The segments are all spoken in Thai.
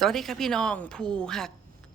สวัสดีค่ะพี่น้องผู้หัก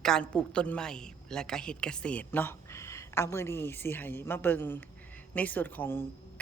การปลูกต้นใหม่และก็เฮ็ดเกษตรเนาะเอามือนี้สิให้มาเบิงในส่วนของ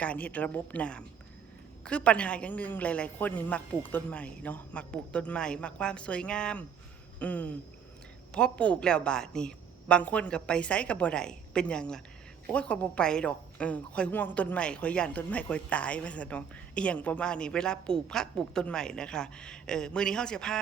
การเฮ็ดระบบน้ำคือปัญหาอย่างหนึ่งหลาย ๆ คนนี่มักปลูกต้นใหม่เนาะมักปลูกต้นใหม่มักความสวยงาม อืมพอปลูกแล้วบาดนี่ บางคนก็ไปไสกับบ่ได้เป็นยังล่ะ โอ้ยข่อยบ่ไปดอกเออข่อยห่วงต้นใหม่ข่อยย่านต้นใหม่ข่อยตายว่าซั่นเนาะอีหยังประมาณนี้เวลาปลูกผักปลูกต้นใหม่นะคะเออมื้อนี้เฮาสิพา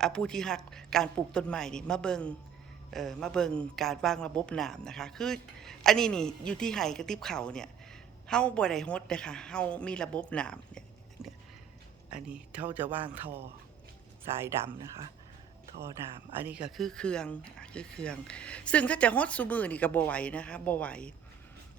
อาผู้ที่ฮักการปลูกต้นใหม่นี่มาเบิงเออมาเบิงการวางระบบน้ำนะคะ คืออันนี้นี่อยู่ที่ไห้กระติบเขาเนี่ยเฮาบ่ได้ฮดนะคะเฮามีระบบน้ำเนี่ยเนี่ยอันนี้เฮาจะวางท่อสายดำนะคะท่อน้ำอันนี้ก็คือเครื่องคือเครื่อง ซึ่งถ้าจะฮดซุมือนี่ก็บ่ไหวนะคะบ่ไหว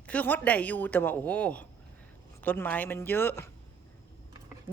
คือฮดได้อยู่แต่ว่าโอ้โหต้นไม้มันเยอะ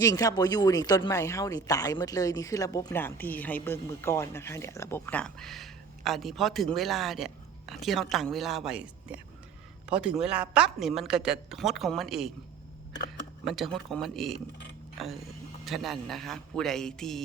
ยิ่งถ้าบ่อยู่นี่ต้นไม้เฮานี่ตายหมดเลยนี่คือระบบน้ำที่ให้เบิ่งมือก่อนนะคะเนี่ยระบบน้ำอันนี้พอถึงเวลาเนี่ย ที่เราตั้งเวลาไว้เนี่ยพอถึงเวลาปั๊บนี่มันก็จะฮดของมันเอง มันจะฮดของมันเองเออฉะนั้นนะคะ ผู้ใดที่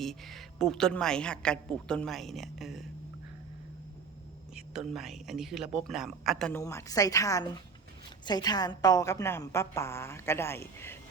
ปลูกต้นใหม่หักการปลูกต้นใหม่เนี่ยเออต้นใหม่อันนี้คือระบบน้ำอัตโนมัติใส่ทาน ใส่ทานต่อกับน้ำประปาก็ได้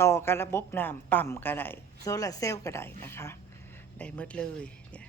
ต่อกับระบบน้ำปั๊มก็ได้โซลาเซลล์ก็ได้นะคะได้หมดเลยเนี่ย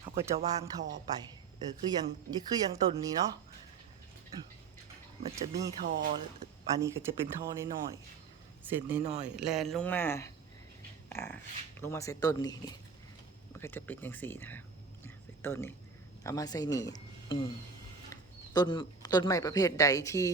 เขาก็จะว่างทอไปเออคือยังคือยังต้นนี้เนาะมันจะมีทออันนี้ก็จะเป็นทอน้อยๆเส้นน้อยๆแลนลงมาอ่าลงมาใส่ต้นนี่นี่มันก็จะเป็นอย่างสี่นะคะใส่ต้นนี่เอามาใส่นี่อืมต้นต้นไม้ประเภทใดที่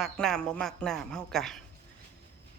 มักน้ำบ่มักน้ำเฮากะ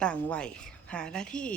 ตั้งไว้หาหน้าที่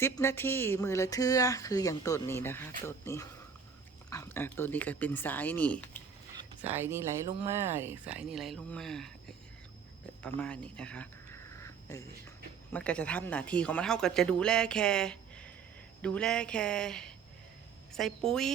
สิบนาทีมือละเทื่อคืออย่างต้นนี้นะคะต้นนี้อะต้นนี้ก็เป็นสายนี่ สายนี่ไหลลงมาสายนี่ไหลลงมาประมาณนี้นะคะเออมันก็จะทำหน้าที่ของมันเท่ากับจะดูแลแค่ ดูแลแค่ ใส่ปุ๋ย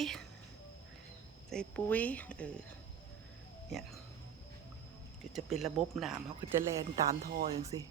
ใส่ปุ๋ยเออเนี่ย ก็จะเป็นระบบหน้ำเขาก็จะแลนตามทออย่างสิ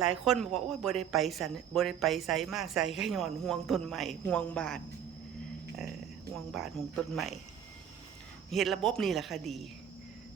หลายๆ คนบอกว่าโอ้ยบ่ไดไปสันบ่ไดไปไสมากไสก็ย้อนห่วงต้นใหม่ห่วงบาทเอ่อห่วงบาทห่วงต้นใหม่เห็นระบบนี่แหละค่ะดี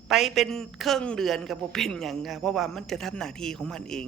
ไปเป็นเครื่องเดือนกับบ่เป็นอย่างค่ะเพราะว่ามันจะทำหน้าที่ของมันเอง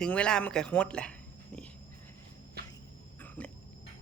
ถึงเวลามันก็ฮดแหละนี่เนี่ย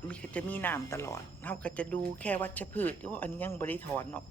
มีก็จะมีน้ำตลอดเขาก็จะดูแค่วัชพืชว่าอันนี้ยังบริถอนเนาะ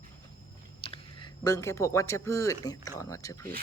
เบิ่งแค่พวกวัชพืชเนี่ยถอนวัชพืช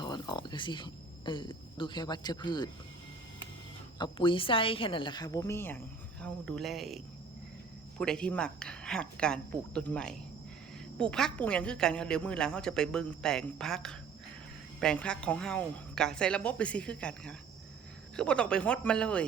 ถอนออกก็สิเออดูแค่วัชพืช เอาปุ๋ยใส่แค่นั้นแหละค่ะบ่มีหยังเข้าดูแลเองผู้ใดที่มักหักการปลูกต้นใหม่ปลูกพักปลูกอย่างคือกันค่ะเดี๋ยวมือหลังเขาจะไปเบิ่งแปลงพัก แปลงพักของเฮากะใส่ระบบไปสิคือกันค่ะ คือบ่ต้องไปฮดมันเลย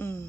อืม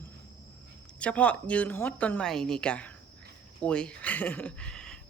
เฉพาะยืนฮดต้นใหม่นี่กะโอ้ย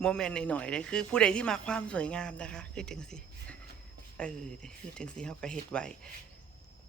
โมเมนต์หน่อยๆเลยคือ ผู้ใดที่มาความสวยงามนะคะ คือจังสิเออคือจังสิเขาก็เฮ็ดไว้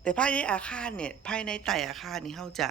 แต่ภายในอาคารเนี่ยภายในไต่อาคารนี่เขาจะ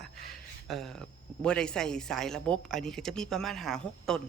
เอ่อบัได้ใส่สายระบบ อันนี้ก็จะมีประมาณหาหกตน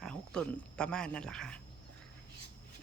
หาหกตนประมาณนั่นแหละค่ะ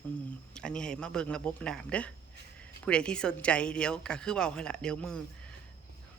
อืมอันนี้ให้มาเบิงระบบน้ำเด้อผู้ใดที่สนใจเดี๋ยวก็คือเบาละเดี๋ยวมือ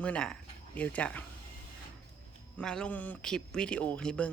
มือหนาเดี๋ยวจะ มาลงคลิปวิดีโอให้เบิง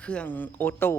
เครื่องโอโต้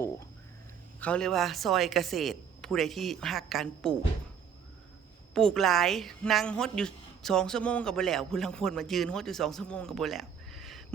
เขาเรียกว่าซอยเกษตร ผู้ใดที่หักการปลูก ปลูกหลายนั่งฮดอยู่สองชั่วโมงกับบ่แล้วผู้ลังคนมายืนฮดอยู่สองชั่วโมงกับบ่แล้ว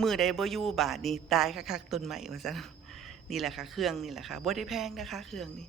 มือใดบ่อยู่บาทนี่ตายคักๆต้นใหม่ว่าซะนี่แหละค่ะ เครื่องนี่แหละค่ะบ่ได้แพงนะคะ เครื่องนี้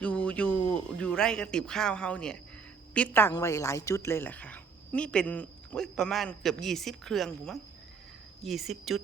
อยู่อยู่อยู่ไร่กระติบข้าวเฮาเนี่ย ติดตั้งไว้หลายจุดเลยแหละค่ะ มีเป็นประมาณเกือบยี่สิบเครื่องผมมั้งยี่สิบจุด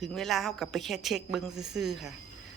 ถึงเวลาเขากลับไปแค่เช็คเบิ้งซื่อๆค่ะ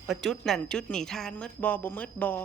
ว่าจุดนั่นจุดนี่ทานเมิดบอบ่เมิดบอ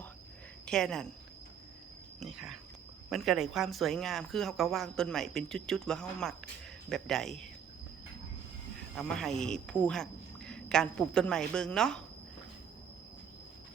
แค่นั้นนี่ค่ะ มันก็ได้ความสวยงามคือเขาก็วางต้นใหม่เป็นจุดๆว่าเขาหมักแบบใดเอามาให้ผู้หักการปลูกต้นใหม่เบิ้งเนาะ